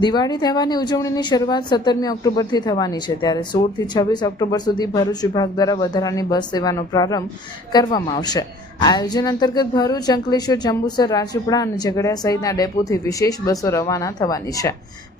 દિવાળી તહેવારની ઉજવણીની શરૂઆત સત્તરમી ઓક્ટોબરથી થવાની છે. ત્યારે સોળથી છવ્વીસ ઓક્ટોબર સુધી ભરૂચ વિભાગ દ્વારા વધારાની બસ સેવાનો પ્રારંભ કરવામાં આવશે. આયોજન અંતર્ગત ભરૂચ, અંકલેશ્વર, જંબુસર, રાજપીપળા અને ઝઘડિયા સહિતના ડેપોથી વિશેષ બસો રવાના થવાની છે.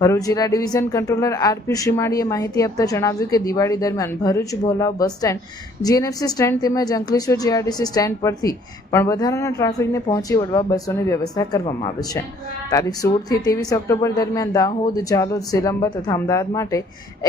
ભરૂચ જિલ્લા ડિવિઝન કંટ્રોલર આરપી શ્રીમાળીએ માહિતી આપતા જણાવ્યું કે દિવાળી દરમિયાન Bharuch Bholav bus stand, GNFC stand તેમજ અંકલેશ્વર જીઆરડીસી સ્ટેન્ડ પરથી પણ વધારાના ટ્રાફિકને પહોંચી વળવા બસોની વ્યવસ્થા કરવામાં આવે છે. તારીખ સોળથી ત્રેવીસ ઓક્ટોબર દરમિયાન દાહોદ જાલોદ સિલંબર તથા અમદાવાદ માટે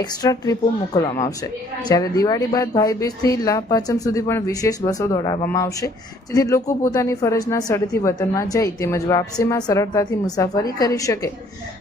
એક્સ્ટ્રા ટ્રીપો મોકલવામાં આવશે. જ્યારે દિવાળી બાદ ભાઈબીજથી લાભ પાંચમ સુધી પણ વિશેષ બસો દોડાવવામાં આવશે. જેથી લોકો પોતાની ફરજના સ્થળેથી વતનમાં જઈ તેમજ વાપસીમાં સરળતાથી મુસાફરી કરી શકે.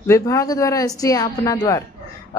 વિભાગ દ્વારા એસટી આપના દ્વાર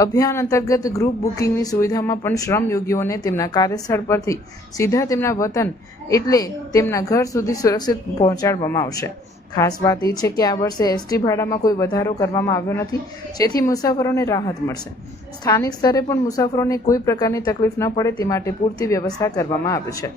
અભિયાન અંતર્ગત ગ્રુપ બુકિંગની સુવિધામાં પણ શ્રમયોગીઓને તેમના કાર્યસ્થળ પરથી સીધા તેમના વતન એટલે તેમના ઘર સુધી સુરક્ષિત પહોંચાડવામાં આવશે. ખાસ વાત એ છે કે આ વર્ષે એસટી ભાડામાં કોઈ વધારો કરવામાં આવ્યો નથી, જેથી મુસાફરોને રાહત મળશે. સ્થાનિક સ્તરે પણ મુસાફરોને કોઈ પ્રકારની તકલીફ ન પડે તે માટે પૂરતી વ્યવસ્થા કરવામાં આવી છે.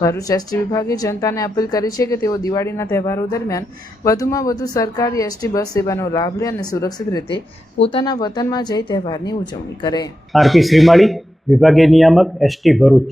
ભરૂચ એસટી વિભાગે જનતાને અપીલ કરી છે કે તેઓ દિવાળીના તહેવારો દરમિયાન વધુમાં વધુ સરકારી એસટી બસ સેવાનો લાભ લે અને સુરક્ષિત રીતે પોતાના વતનમાં જઈ તહેવારની ઉજવણી કરે. આરપી શ્રીમાળી, વિભાગીય નિયામક, એસટી ભરૂચ.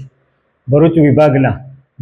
ભરૂચ વિભાગના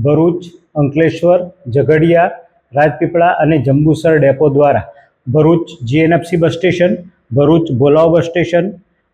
ભરૂચ, અંકલેશ્વર, ઝઘડિયા રાજપીપળા અને જંબુસર ડેપો દ્વારા Bharuch GNFC bus station, Bharuch Bholav bus station,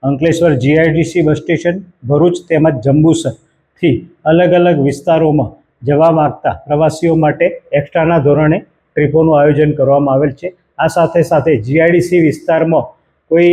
Ankleshwar GIDC bus station, Bharuch તેમજ જંબુસરથી અલગ અલગ વિસ્તારોમાં જવા માગતા પ્રવાસીઓ માટે એક્સ્ટ્રાના ધોરણે ટ્રીપોનું આયોજન કરવામાં આવેલ છે. આ સાથે સાથે જીઆઈડીસી વિસ્તારમાં કોઈ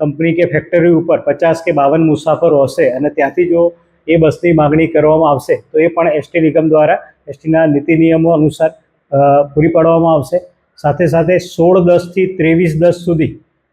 કંપની કે ફેક્ટરી ઉપર પચાસ કે બાવન મુસાફરો હશે અને ત્યાંથી જો એ બસની માગણી કરવામાં આવશે તો એ પણ એસટી નિગમ દ્વારા એસટીના નીતિ નિયમો અનુસાર પૂરી પાડવામાં આવશે. સાથે સાથે સોળ દસથી ત્રેવીસ દસ સુધી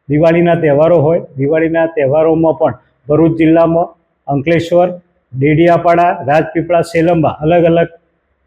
દિવાળીના તહેવારો હોય. દિવાળીના તહેવારોમાં પણ ભરૂચ જિલ્લામાં અંકલેશ્વર, ડેડિયાપાડા, રાજપીપળા, સેલંબા અલગ અલગ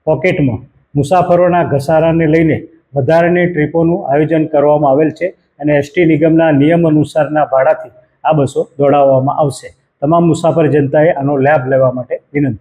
પોકેટમાં મુસાફરોના ઘસારાને લઈને વધારાની ટ્રીપોનું આયોજન કરવામાં આવેલ છે અને એસટી નિગમના નિયમ અનુસારના ભાડાથી આ બસો દોડાવવામાં આવશે. તમામ મુસાફર જનતાએ આનો લાભ લેવા માટે વિનંતી.